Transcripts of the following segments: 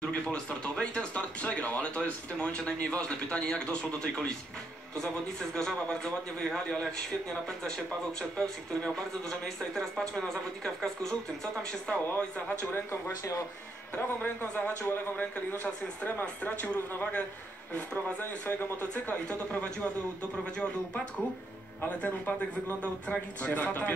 drugie pole startowe i ten start przegrał, ale to jest w tym momencie najmniej ważne. Pytanie, jak doszło do tej kolizji. Tu zawodnicy z Gorzowa bardzo ładnie wyjechali, ale świetnie napędza się Paweł Przedpełski, który miał bardzo dużo miejsca. I teraz patrzmy na zawodnika w kasku żółtym. Co tam się stało? Oj, zahaczył ręką właśnie o... Prawą ręką zahaczył o lewą rękę Linusza Synstrema, stracił równowagę w prowadzeniu swojego motocykla i to doprowadziło do, doprowadziło do upadku, ale ten upadek wyglądał tragicznie, Tak, tak, ta fatalnie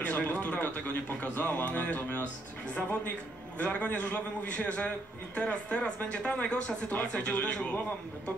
pierwsza wyglądał. powtórka tego nie pokazała, Mm, natomiast Zawodnik w żargonie żużlowym mówi się, że i teraz, teraz będzie ta najgorsza sytuacja, Tak, gdzie uderzył głową.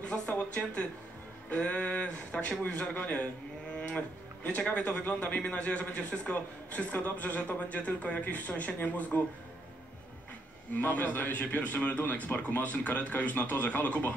został odcięty. Yy, tak się mówi w żargonie. Mm, Nieciekawie to wygląda. Miejmy nadzieję, że będzie wszystko, wszystko dobrze, że to będzie tylko jakieś wstrząsienie mózgu. Mamy, zdaje się, pierwszy meldunek z parku maszyn, karetka już na torze. Halo, Kuba.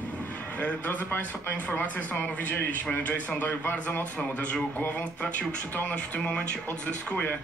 E, Drodzy Państwo, no informację są widzieliśmy. Jason Doyle bardzo mocno uderzył głową, stracił przytomność, w tym momencie odzyskuje,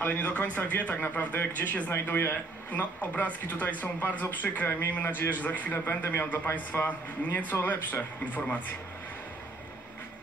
ale nie do końca wie tak naprawdę, gdzie się znajduje. No, obrazki tutaj są bardzo przykre. Miejmy nadzieję, że za chwilę będę miał dla Państwa nieco lepsze informacje.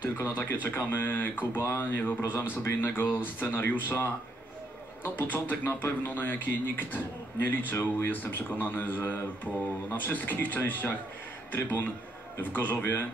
Tylko na takie czekamy, Kuba. Nie wyobrażamy sobie innego scenariusza. No, początek na pewno, na jaki nikt nie liczył. Jestem przekonany, że po, na wszystkich częściach trybun w Gorzowie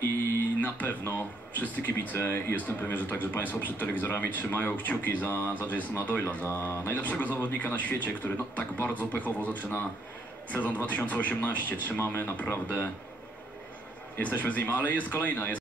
i na pewno wszyscy kibice, i jestem pewien, że także Państwo przed telewizorami trzymają kciuki za, za Jasona Doyla, za najlepszego zawodnika na świecie, który no, tak bardzo pechowo zaczyna sezon 2018. Trzymamy naprawdę, jesteśmy z nim, ale jest kolejna. Jest